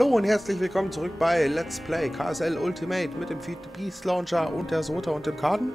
Hallo und herzlich willkommen zurück bei Let's Play KSL Ultimate mit dem Feed Beast Launcher und der Sota und dem Karten.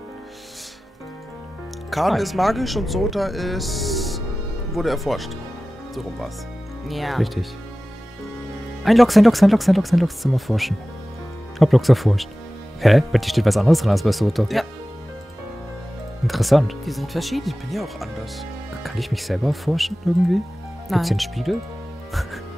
Karten Hi. ist magisch und Sota ist... wurde erforscht. So rum war's. Ja. Richtig. Ein Loks, ein Loks, ein Loks, ein Loks, ein Loks zum Erforschen. Hab Loks erforscht. Hä? Bei dir steht was anderes drin als bei Soto. Ja. Die Interessant. sind verschieden. Ich bin ja auch anders. Kann ich mich selber erforschen irgendwie? Gibt's hier Nein. einen Spiegel?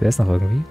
wäre es noch irgendwie.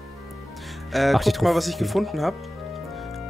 Äh, Ach, guck mal, was ich gefunden habe.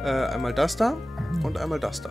Äh, einmal das da und einmal das da.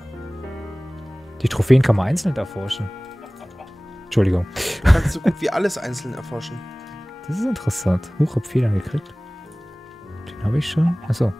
Die Trophäen kann man einzeln erforschen. Entschuldigung. Du kannst so gut wie alles einzeln erforschen. Das ist interessant. Huch, hab Federn gekriegt. Den habe ich schon. Achso.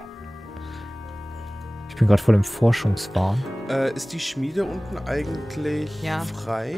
Ich bin gerade voll im Forschungswahn. Äh, ist die Schmiede unten eigentlich Ja. frei?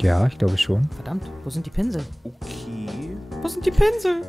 Ja, ich glaube schon. Verdammt, wo sind die Pinsel? Okay. Wo sind die Pinsel?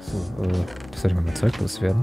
So, äh, das sollte mal mein Zeug loswerden.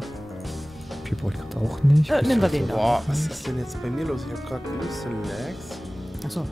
Hier brauche ich gerade auch nicht. Äh, nehmen wir den da. Boah, was ist denn jetzt bei mir los? Ich habe gerade ein bisschen Lags. Achso.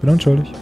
Bin unschuldig.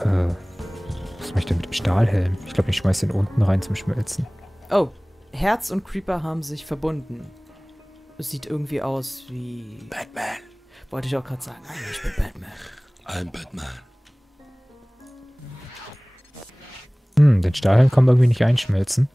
Äh, was mache ich denn mit dem Stahlhelm? Ich glaube, ich schmeiß den unten rein zum Schmelzen. Oh, Herz und Creeper haben sich verbunden. Es sieht irgendwie aus wie. Batman. Wollte ich auch gerade sagen. Nein, ich bin Batman. I'm Batman. Hm, den Stahlhelm kann man irgendwie nicht einschmelzen.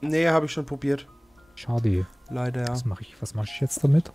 Nee, habe ich schon probiert. Schade. Leider ja. Was mache ich, was mache ich jetzt damit?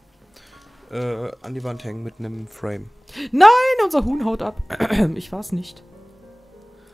Äh, an die Wand hängen mit einem Frame. Nein, unser Huhn haut ab. ich war's nicht.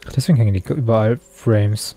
Ach, deswegen hängen die überall Frames.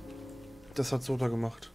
Das hat Sota gemacht.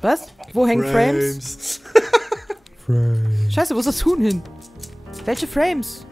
Was? Wo hängen Frames? Frames. Scheiße, wo ist das Huhn hin? Welche Frames?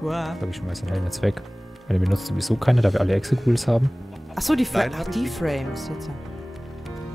Wow. Ich glaube, ich schmeiß den Helm jetzt weg. Weil den benutzt sowieso keiner, da wir alle Exegools haben. Achso, die, Fra Nein, Ach, die. Frames. Jetzt.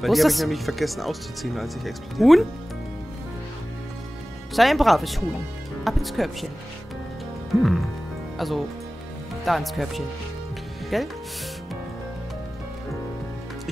Weil Wo die habe ich nämlich vergessen auszuziehen, als ich explodiert Huhn? bin. Sei ein braves Huhn. Ab ins Körbchen. Hm. Also, da ins Körbchen. Gell?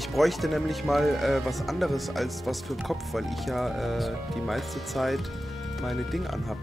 Ich bräuchte nämlich mal äh, was anderes als was für den Kopf, weil ich ja äh, die meiste Zeit meine Ding anhab.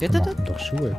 Wird Dann das? machen doch Schuhe.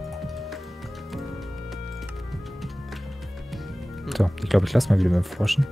So, ich glaube, ich lasse mal wieder beim Forschen.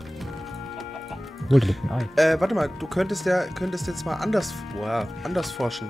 Da liegt ein Ei. Äh, warte mal, du könntest ja könntest jetzt mal anders, boah, anders forschen.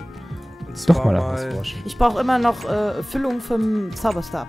Und Doch zwar mal anders forschen. Ich brauche immer noch äh, Füllung vom Zauberstab.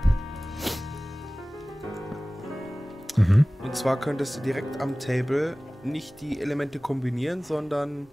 Und zwar könntest du direkt am Table nicht die Elemente kombinieren, sondern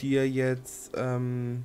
dir jetzt ähm,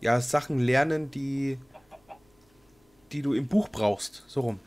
ja, Sachen lernen, die, die du im Buch brauchst. So rum.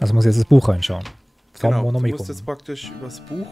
Also muss ich jetzt das Buch reinschauen. Vom Genau. Du musst jetzt praktisch übers Buch.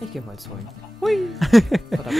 Ich gehe Holz holen. Hui. Verdammt.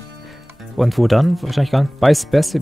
Und wo dann? Wahrscheinlich gar nicht. Bei Space.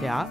Ja.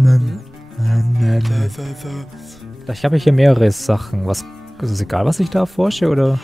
Ich habe hier mehrere Sachen. Was, ist es egal, was ich da erforsche? Oder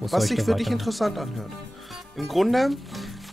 Was ich sich für dich interessant anhört. Im Grunde,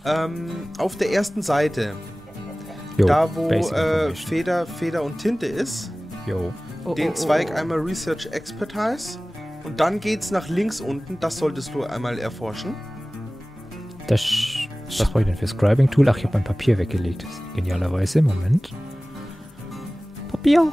ähm, auf der ersten Seite, Jo, da wo äh. Feder, Feder und Tinte ist, Jo. Oh, den oh, Zweig oh, oh. einmal Research Expertise und dann geht's nach links unten, das solltest du einmal erforschen. Das, was brauche ich denn für Scribing Tool? Ach, ich habe mein Papier weggelegt. Genialerweise. Moment. Papier.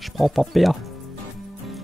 Ich brauche Papier.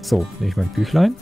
So, nehme ich mein Büchlein.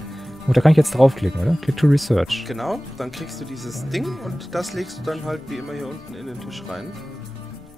Und da kann ich jetzt draufklicken, oder? Click to Research. Genau, dann kriegst du dieses Ding und das legst du dann halt wie immer hier unten in den Tisch rein.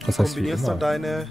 Das heißt, wie Kombinierst immer, dann deine.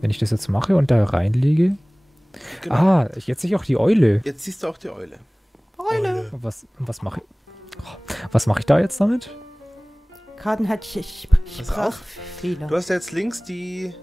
wenn ich das jetzt mache und da reinlege. Genau. Ah, jetzt sehe ich auch die Eule. Jetzt siehst du auch die Eule. Eule. Und was, was mache ich? Oh, Was mache ich da jetzt damit? Karten hat ich, ich, ich Pass brauch auf. Fehler. Du hast jetzt links die,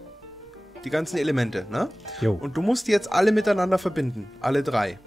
die ganzen Elemente, ne? Jo. Und du musst die jetzt alle miteinander verbinden. Alle drei.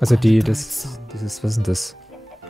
Also die, wie das, dieses, was ist denn das?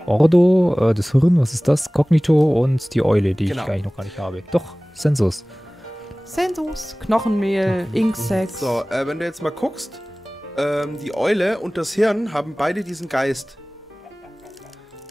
Ordo, äh, das Hirn, was ist das? Cognito und die Eule, die Genau. ich eigentlich noch gar nicht habe. Doch, Sensus. Sensus, Knochenmehl, Inksex. So, äh, wenn du jetzt mal guckst, ähm, die Eule und das Hirn haben beide diesen Geist.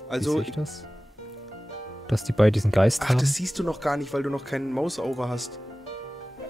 Wie Also, sehe ich das? Dass die beide diesen Geist ach, haben? das siehst du noch gar nicht, weil du noch keinen Mouse-Over hast.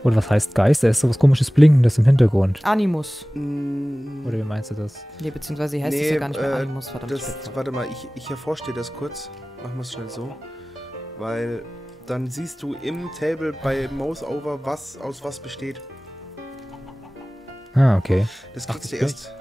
Oder was heißt Geist? Da ist so was komisches Blinkendes im Hintergrund. Animus. Mm, Oder wie meinst du das? Nee, beziehungsweise heißt es Nee, ja gar nicht mehr äh, Animus, verdammt. ich Das, warte mal, ich, ich dir das kurz. Machen wir es schnell so. Weil dann siehst du im Table bei Mouse Over, was aus was besteht. Ah, okay. Das Ach, kriegst das du bin erst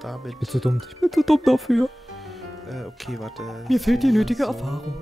damit. Ich bin zu dumm. Ich bin zu dumm dafür. Äh, okay, warte. Mir fehlt die nötige So. Erfahrung.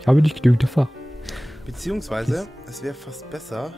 Ich habe nicht genügend Erfahrung. Beziehungsweise, es wäre fast besser,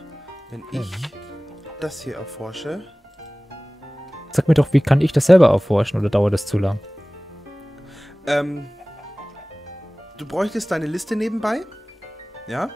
wenn ich das hier erforsche. Sag mir doch, wie kann ich das selber erforschen oder dauert das zu lang? Ähm, du bräuchtest deine Liste nebenbei. Ja,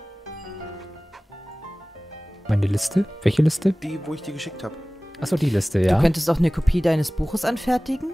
Meine Liste? Welche Liste? die, wo ich dir geschickt habe. Achso, die Liste, Du ja. könntest auch eine Kopie deines Buches anfertigen?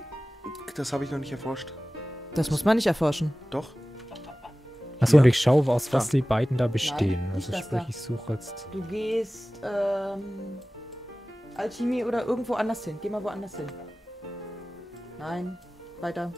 Das habe ich noch nicht erforscht. Das muss man nicht erforschen. Doch. Achso, und Ja. ich schaue, aus Da. was die beiden da bestehen. Nein, also sprich, da. ich suche jetzt. Du gehst, ähm, Alchemie oder irgendwo anders hin. Geh mal woanders hin. Nein. Weiter,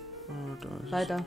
es. weiter.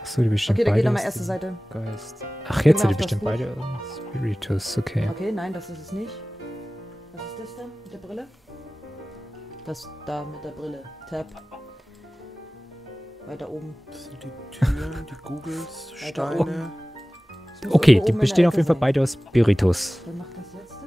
Achso, die bestehen Okay, dann geh beide nochmal aus erste Seite. Geist. Ach, jetzt sind die bestimmt beide Spiritus, okay. Okay, nein, das ist es nicht. Was ist das denn mit der Brille? Das da mit der Brille. Tab. Weiter oben. Das sind die Türen, die Googles, Steine. Okay, die bestehen auf jeden Fall beide aus Spiritus. Dann mach das letzte.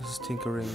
Das ist Tinkering.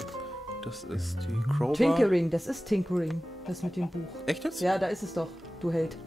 Das ist die Crowbar. Tinkering, das ist Tinkering. Das mit dem Buch. Echt jetzt? Ja, da ist es doch. Du Held.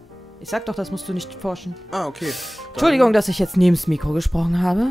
Ich sag doch, das musst du nicht forschen. Ah, okay. Dann- Entschuldigung, dass ich jetzt neben das Mikro gesprochen habe.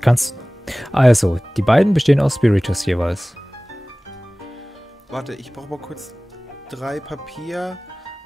Kannst. Also, die beiden bestehen aus Spiritus jeweils. Warte, ich brauche mal kurz drei Papier,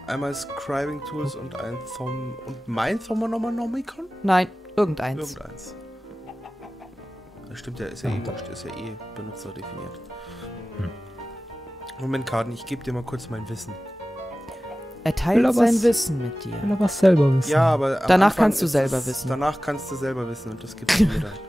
einmal Scribing Tools und ein Thom und mein Thaumonomicon? Nein, irgendeins. Irgendeins. Das stimmt ja, ist ja Ja, eh da- wurscht, ist ja eh benutzerdefiniert. Hm. Moment, Karten, ich gebe dir mal kurz mein Wissen. Er teilt er sein was? Wissen mit dir. Will er was selber wissen? Ja, aber Danach Anfang kannst du selber es- wissen. Danach kannst du selber wissen und das gibst du mir dann.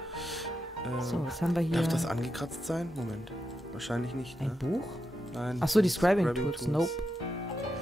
Ähm, So, was haben wir hier? Darf das angekratzt sein? Moment. Wahrscheinlich nicht, Ein ne? Buch? Nein. Achso, die Scribing, Scribing Tools. Nope.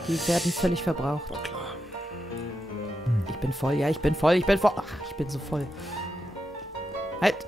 Die werden völlig verbraucht. War klar. Ich bin voll, ja, ich bin voll, ich bin voll. Ach, ich bin so voll. Halt.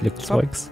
Liegt Zeugs.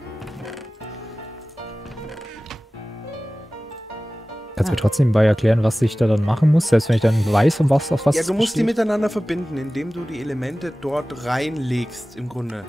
Kannst du Ah. mir trotzdem bei erklären, was ich da dann machen muss, selbst wenn ich dann weiß, um was auf was Ja, du musst die besteht? miteinander verbinden, indem du die Elemente dort reinlegst, im Grunde.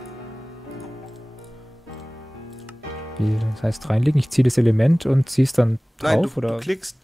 Wie, das heißt reinlegen, ich ziehe das Element und ziehe es dann drauf, Nein, du, oder? du klickst,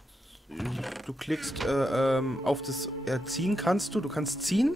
du klickst äh, ähm, auf das, ja, ziehen kannst du, du kannst ziehen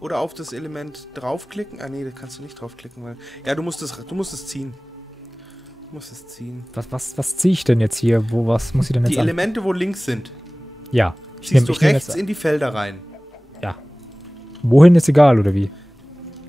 oder auf das Element draufklicken. Ah nee, da kannst du nicht draufklicken, weil, ja, du musst es, du musst es ziehen. Du musst es ziehen. was was, was ziehe ich denn jetzt hier? Wo, was muss ich denn jetzt Die an? Elemente, wo links sind, Ja. Ich ziehst nehm- du rechts in die Felder rein. Wohin ist egal, oder wie?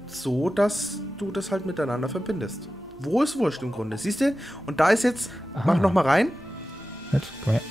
So, dass du das halt miteinander verbindest. Wo ist wurscht im Grunde, siehst du? Und da ist jetzt, mach Aha. noch mal rein. Nett, komm her.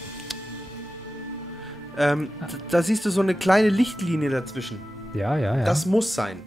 Ähm, d- da siehst du so eine kleine Lichtlinie dazwischen. Ja, ja, ja. Das muss sein.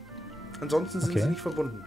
Ansonsten sind Okay. sie nicht verbunden.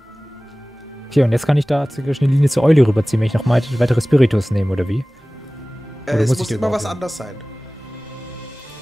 Okay, und jetzt kann ich da eine Linie zur Eule rüberziehen, wenn ich noch mal weitere Spiritus nehme, oder wie? Äh, Oder es muss muss immer was überhaupt- anders sein.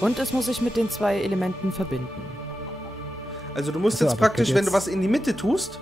Und es muss sich mit den zwei Elementen verbinden. Also du musst so, jetzt praktisch, jetzt- wenn du was in die Mitte tust,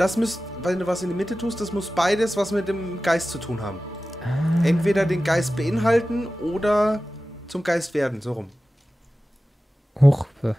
das müsst, wenn du was in die Mitte tust, das muss beides was mit dem Geist zu tun haben. Ah. Entweder den Geist beinhalten oder zum Geist werden, so rum. Hoch. äh,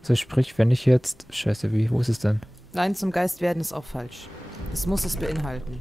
Also sprich, wenn ich jetzt. Scheiße, wie, wo ist es denn? Nein, zum Geist werden ist auch falsch. Es muss es beinhalten,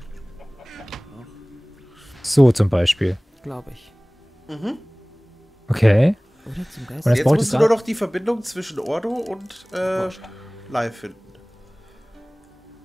So zum Beispiel. glaube ich. Okay. Oder zum Geist? Jetzt musst du nur noch die Verbindung zwischen Ordo und äh. Live finden.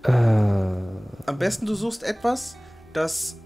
Äh, Am besten du suchst etwas, das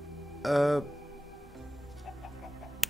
äh,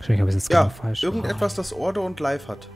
ich habe jetzt ja, genau falsch. irgendetwas, das Ordo und Live hat.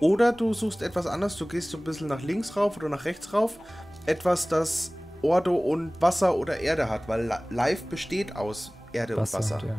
Oder du suchst etwas anderes, du gehst so ein bisschen nach links rauf oder nach rechts rauf. Etwas, das Ordo und Wasser oder Erde hat, weil Li- Live besteht aus Erde Wasser. und Wasser. Und, ja, ja.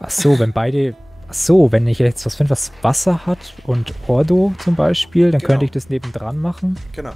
Ach so, wenn beide. So, wenn ich jetzt was finde, was Wasser hat und Ordo zum Beispiel, dann Genau. könnte ich das nebendran machen. Genau.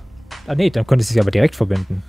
Ah nee, dann könnte ich es aber direkt verbinden.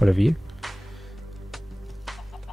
Oder wie?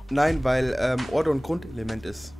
Nein, weil ähm, Ordo ein Grundelement ist.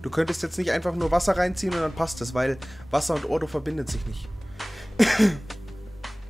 Du könntest jetzt nicht einfach nur Wasser reinziehen und dann passt es, weil Wasser und Ordo verbindet sich nicht.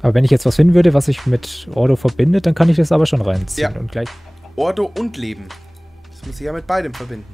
Aber wenn ich jetzt was finden würde, was ich mit Ordo verbindet, dann kann ich das aber schon reinziehen. Ja. Und gleich. Ordo und Leben. Das muss ich ja mit beidem verbinden.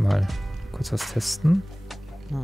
Mal kurz was testen. Hm.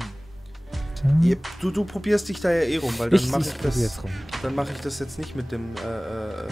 Ihr- Du, du probierst dich da ja eh rum, weil dann Ich, mache ich, ich, das. jetzt rum. Dann mache ich das jetzt nicht mit dem äh, äh,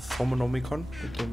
Formonomicon, mit dem.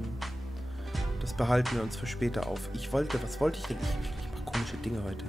Das behalten wir uns für später auf. Ich wollte, was wollte ich denn? Ich, ich mache komische Dinge heute.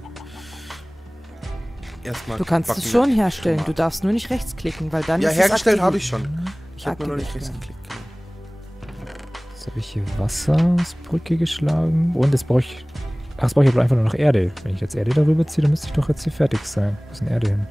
Erstmal. Du kannst es schon herstellen. Du darfst nur nicht rechtsklicken, weil dann Ja, ist es hergestellt habe ich schon. Ich habe nur noch nicht Aktiviert, rechts geklickt. Genau. Jetzt habe ich hier Wassersbrücke geschlagen. Und jetzt brauche ich. Ach, jetzt brauche ich aber einfach nur noch Erde. Wenn ich jetzt Erde darüber ziehe, dann müsste ich doch jetzt hier fertig sein. Wo ist denn Erde hin?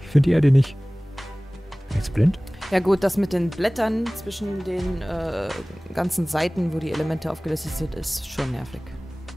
Ich finde die Erde nicht. Bin ich jetzt blind? Ja gut, das mit den Blättern zwischen den äh, ganzen Seiten, wo die Elemente aufgelistet sind, ist schon nervig.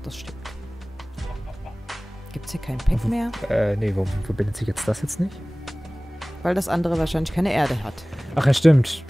Das stimmt. Gibt's hier kein Pack mehr? Äh, nee, warum verbindet sich jetzt das jetzt nicht? Weil das andere wahrscheinlich keine Erde hat. Ach ja, stimmt.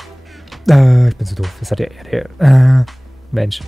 Äh, ich bin so doof. Das hat ja Erde. Äh, Mensch.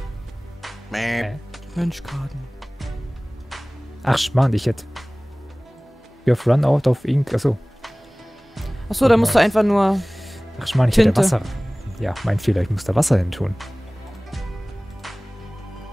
Mäh. Mensch, Karten. Ach, Schmarrn, ich hätte. You have run out of ink. Achso. Achso, da musst du einfach nur. Ach, Schmarrn, ich hätte Tinte. Wasser. Ja, mein Fehler. Ich muss da Wasser hin tun.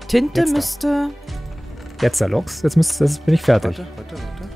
Tinte Jetzt da. müsste, Jetzt der Loks. Jetzt, müsste, jetzt bin ich fertig. Warte, warte, warte.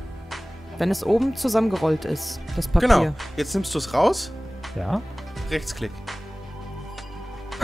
wenn es oben zusammengerollt ist, das Papier. Genau. Jetzt nimmst du es raus. Ja. Rechtsklick.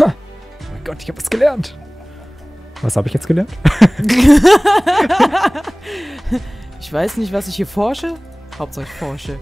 Oh mein Gott, ich habe was gelernt. Was habe ich jetzt gelernt? Ich weiß nicht, was ich hier forsche. Hauptsache ich forsche.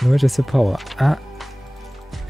Nur just a Power. Ah.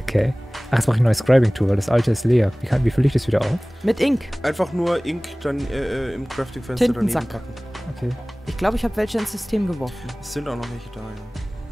Okay. Ach, jetzt brauche ich ein neues Scribing-Tool, weil das alte ist leer. Wie, kann, wie fülle ich das wieder auf? Mit Ink. Einfach nur Ink dann äh, äh, im Crafting-Fenster daneben packen. Okay. Ich glaube, ich habe welche ins System geworfen. Es sind auch noch welche da. Ja.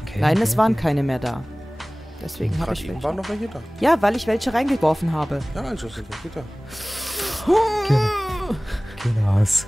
okay Nein, okay, es waren okay. keine mehr da. Deswegen habe ich welche. waren noch welche da. Ja, weil ich welche reingeworfen habe. Ja, also sind welche da. Hass.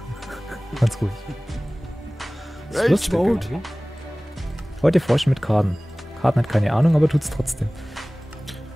Ganz ruhig. Das ist lustig Mode. Heute forschen mit Karten. Karten hat keine Ahnung, aber tut's trotzdem.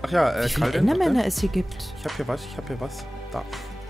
Ach ja, äh, Wie viele. Endermänner es hier gibt. Ich habe hier was, ich habe hier was. Da.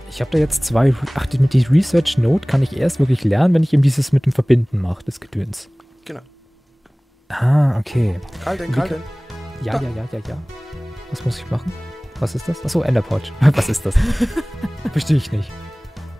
Ich habe da jetzt zwei. Ach, die- mit die Research Note kann ich erst wirklich lernen, wenn ich eben dieses mit dem Verbinden mache, das Gedöns. Genau. Ah, okay. Kalden, Kalden. Ja, Da. ja, ja, ja, ja. Was muss ich machen? Was ist das? Achso, Enderpodge. Was ist das? Verstehe ich nicht.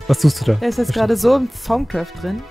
Was tust du da? Er ist jetzt gerade so im Soundcraft drin.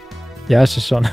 Ja, ist es schon.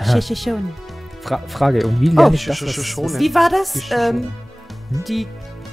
Aha. Schon. Fra Frage, und wie lerne Oh. ich das? Wie war das? Ähm, Hm? die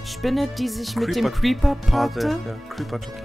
Spinne, die sich mit dem Creeper- paarte. Ja, Creeper Jockey.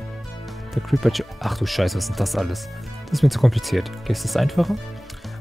Der Creeper. Ch- Ach du Scheiße, was ist denn das alles? Das ist mir zu kompliziert. Ist das einfacher?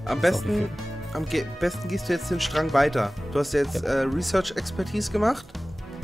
Am besten, am ge besten gehst du jetzt den Strang weiter. Du hast jetzt äh, Research Expertise gemacht.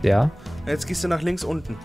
Ja. Jetzt gehst du nach links unten.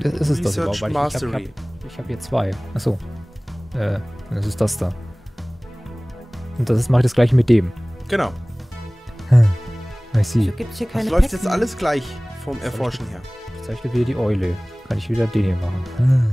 Das ist es doch Research überhaupt, weil ich, ich habe Mastery. hab, ich hab hier zwei. Achso. Äh, das ist das da. Und das mache ich das gleiche mit dem. Genau. Hm. I see. hier Das läuft jetzt alles gleich vom Erforschen her. Ich zeichne wieder die Eule. Kann ich wieder den hier machen. Hm.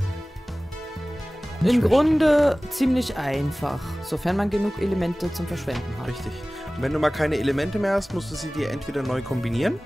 Im schlecht. Grunde ziemlich einfach, sofern man genug Elemente zum Verschwenden hat. Richtig. Und wenn du mal keine Elemente mehr hast, musst du sie dir entweder neu kombinieren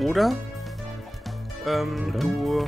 oder, ähm? Du,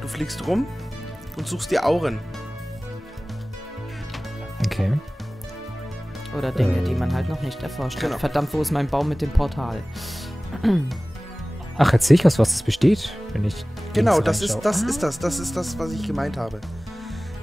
du fliegst rum und suchst dir Auren. Okay. Oder Dinge, Ähm, die man halt noch nicht erforscht genau. hat. Verdammt, wo ist mein Baum mit dem Portal? Ach, jetzt sehe ich, aus was das besteht, wenn ich. Genau, das ist, das Ah. ist das. Das ist das, was ich gemeint habe.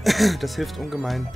das hilft ungemein.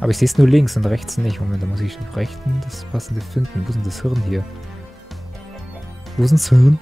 Aber ich sehe es nur links und rechts nicht. Moment, da muss ich auf rechten das passende finden. Wo ist denn das Hirn hier? Wo ist das Hirn?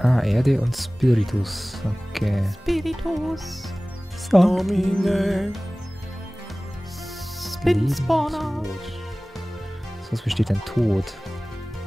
Ah, Erde und Spiritus. Okay. Spiritus. Und Spinspawner. Tod. So, was besteht denn Tod?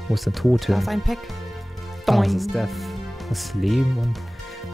Wo ist denn Tod hin? Da ist ein Pack. Ah, das ist Death. Das Leben und.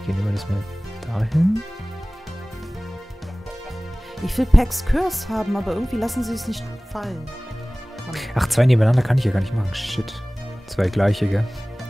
Okay, nehmen wir das mal dahin. Ich will Packs Curse haben, aber irgendwie lassen sie es nicht fallen. Ach, zwei nebeneinander kann ich ja gar nicht machen. Shit. Zwei gleiche, gell?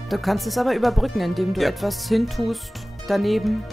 Du kannst es aber überbrücken, indem du Ja. etwas hintust daneben.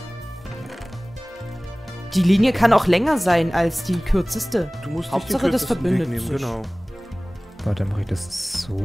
Die Linie kann auch länger sein als die kürzeste. Du musst Hauptsache, nicht das verbindet Weg nehmen, sich. genau. Warte, dann mache ich das so.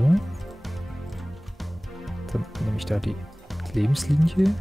Dann nehme ich da die Lebenslinie.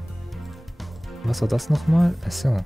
Was war das nochmal? Achso.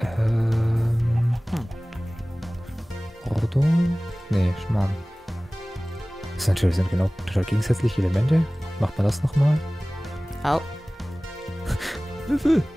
Ähm. Ordo? Nee, Schmarrn. Das sind natürlich sind genau total gegensätzliche Elemente. Macht man das nochmal? Au. Würfel.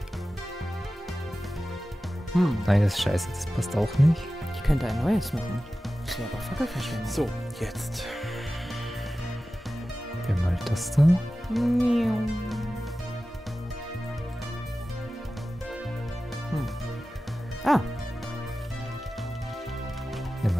Hm, Nein, das ist scheiße, das passt auch nicht. ich könnte ein neues machen. Das wäre aber Fackelverschwendung. So, jetzt. Wir mal das da. Miau.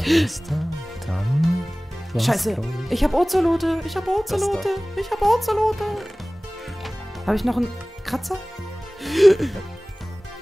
Da. Dann. Scheiße. ich. ich habe Ozelote. Ich habe Ozelote. Ich habe Ozelote. Habe ich noch einen Kratzer?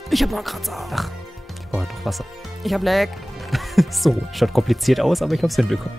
Ich habe noch einen Kratzer. Ach, ich brauche doch Wasser. Ich habe Lag. So, schaut kompliziert aus, aber ich hab's hinbekommen.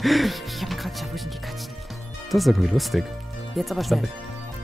Ich habe einen Kratzer. Wo sind die Katzen? Das ist irgendwie lustig. Jetzt aber schnell.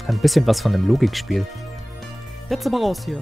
Ein bisschen was von einem Logikspiel. Jetzt aber raus hier.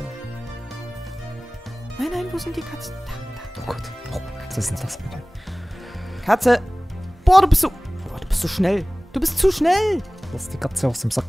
Nein, nein, wo sind die Katzen? Da, da. Oh Gott. Was ist denn das bitte? Katze. Boah, du bist so... Boah, du bist so schnell. Du bist zu schnell. Lass die Katze aus dem Sack.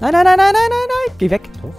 Nein, nein, nein, nein, nein, nein, nein. Geh weg. Doch.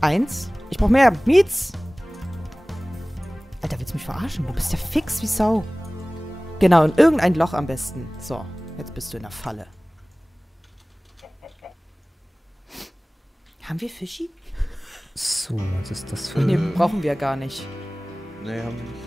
Eins. Ich brauch mehr. Miets. Alter, willst du mich verarschen? Du bist ja fix wie Sau. Genau, in irgendein Loch am besten. So, jetzt bist du in der Falle. Haben wir Fischi? So, was ist das für Nee, ein... brauchen wir gar nicht. Nee, haben wir nicht.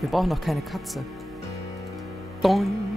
Wir brauchen noch keine Katze. Doing.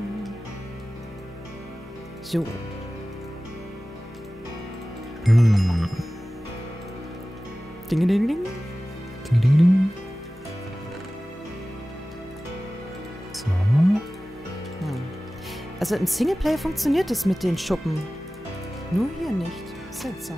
So. Hm. Ding, ding, ding. Ding, ding, ding. So. Hm. Also im Singleplayer funktioniert es mit den Schuppen. Nur hier nicht. Seltsam.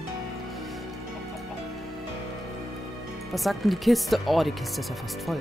Was sagt denn die Kiste? Oh, die Kiste ist ja fast voll.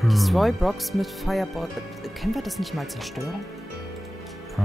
Hm. Destroy Blocks mit Fireball. Äh, können wir das nicht mal zerstören? Hm.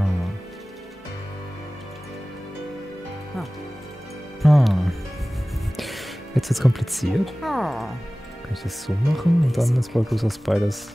Ah. Hm. Jetzt wird's kompliziert. Ah. Kann ich das so machen? Und dann ist Wolkus aus beides.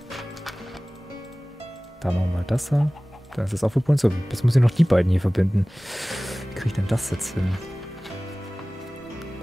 Da machen wir mal das da. Dann ist es auch verbunden. So, jetzt muss ich noch die beiden hier verbinden. Wie kriege ich denn das jetzt hin?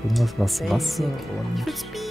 Irgendwas, was. Wasser und...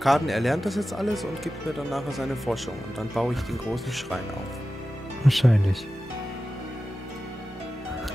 Kaden, er lernt das jetzt alles und gibt mir dann nachher seine Forschung. Und dann baue ich den großen Schrein auf. Wahrscheinlich.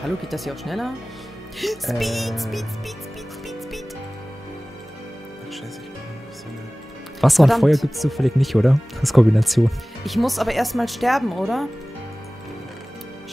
Hallo, geht das hier auch schneller? Speed, Speed, Speed, Speed, Speed, Speed. Ach, scheiße, ich brauche ein bisschen. Wasser und Verdammt. Feuer gibt es zufällig nicht, oder? Als Kombination. Ich muss aber erstmal sterben, oder?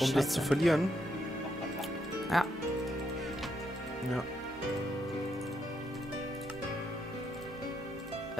Um das zu Scheiße. verlieren. Ja. Ja.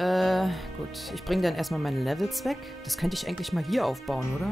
Äh, gut. Ich bringe dann erstmal meine Levels weg. Das könnte ich eigentlich mal hier aufbauen, oder?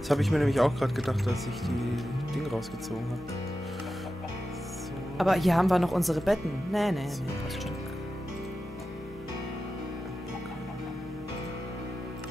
Das habe ich mir nämlich auch gerade gedacht, als ich die Dinge rausgezogen habe. So. Aber hier haben wir noch unsere Betten. Nee, nee, nee, passt schon.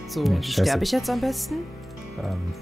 So, Nee, wie sterbe ich jetzt am besten? Ähm,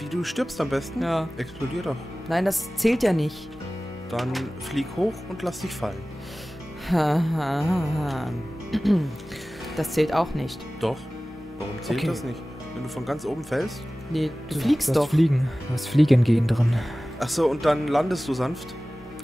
Wie du stirbst am besten? Ja. Explodier doch. Nein, das zählt ja nicht. Dann flieg hoch und lass dich fallen. Das zählt auch nicht. Doch. Warum zählt Okay. das nicht? Wenn du von ganz oben fällst? Nee, du fliegst du doch. hast Fliegen. Du hast Fliegen gehen drin. Achso, und dann landest du sanft?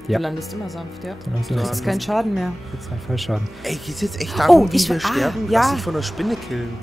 Ja. Du landest immer sanft, ja. Du Ja. Das das ist kein Schaden mehr. jetzt kein Fallschaden. Ey, geht's jetzt echt darum, Oh, wie ich wir will- ah, sterben? ja. Lass dich von der Spinne killen.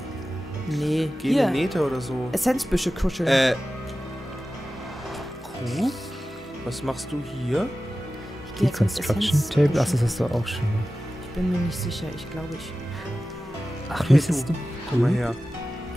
Nee. Geh in Hier. die Nähte oder so. Essenzbüsche kuscheln. Äh. Kuh? Was machst du hier? Deconstruction Essenzbüschen. Table. Achso, das hast du auch schon. Ich bin mir nicht sicher. Ich glaube, ich... Ach, hier, wie du. du? Komm mal her.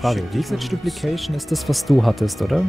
Frage, kurz. Duplication ist das, was du hattest, oder?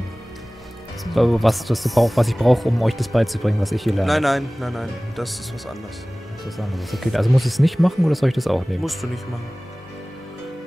was, was, du brauch, was ich brauche, um euch das beizubringen, was ich hier lerne. Nein, nein, nein, nein. Das ist was anderes. Das ist was anderes. Okay, also muss ich es nicht machen oder soll ich das auch nehmen? Musst du nicht machen.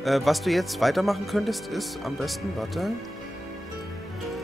Äh, was du jetzt weitermachen könntest, ist am besten, warte.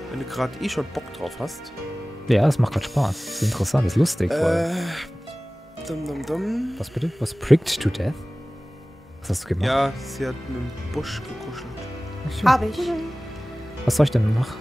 Wenn du gerade eh schon Bock drauf hast. Ja, es macht gerade Spaß. Das ist interessant, das ist lustig. vor allem. Äh. Dum, dum, dum. Was bitte? Was pricked to death? Was hast du gemacht? Ja, sie hat mit dem Busch gekuschelt. Ach. Hab ich. Was soll ich denn machen?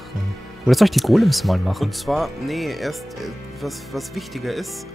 Oder soll ich die Golems mal machen? Und zwar, nee, erst äh, was, was wichtiger ist.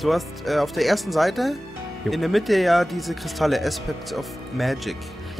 Du hast äh, auf der ersten Seite Jo. in der Mitte ja diese Kristalle Aspects of Magic.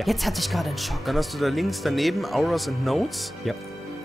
Jetzt hatte ich gerade einen Schock. Dann hast du da links daneben Auras and Notes. Ja.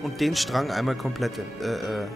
Und den Strang einmal komplett. Äh, äh,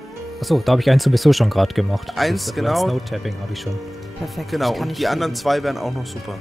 Achso, da habe ich eins sowieso schon gerade gemacht. Eins, Das genau. Snow Tapping habe ich schon. Perfekt. genau, und die anderen fliegen. zwei wären auch noch super.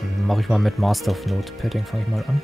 Dann mache ich mal mit Master of Note Padding, fange ich mal an.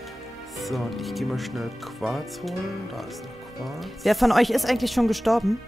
So, und ich gehe mal schnell Quarz holen. Da ist noch Quarz. Wer von euch ist eigentlich schon gestorben?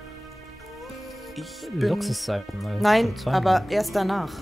Ich bin... Luxusseiten mal. Nein, aber erst danach.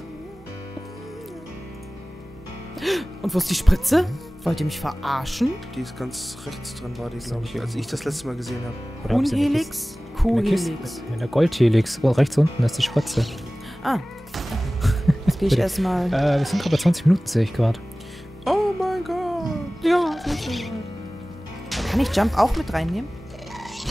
Und wo ist die Spritze? Wollt ihr mich verarschen? Die ist ganz rechts drin, war die, glaube ich, als ich das letzte Mal gesehen habe. Kuhnhelix? Kuhhelix. In der Goldhelix. Oh, rechts unten ist die Spritze. Ah. Jetzt gehe ich erstmal. Äh, wir sind gerade bei 20 Minuten, sehe ich gerade. Oh mein Gott! Ja, Kann ich Jump auch mit reinnehmen?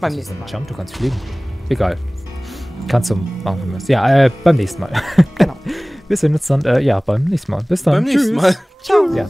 Beim ist nächsten Mal. Jump, du kannst fliegen. Egal. Kannst du machen, wenn du willst. Ja, äh, beim nächsten Mal. Genau. Wir sehen uns dann, äh, ja, beim nächsten Mal. Bis dann. beim nächsten Tschüss. Mal. Ciao. Ja.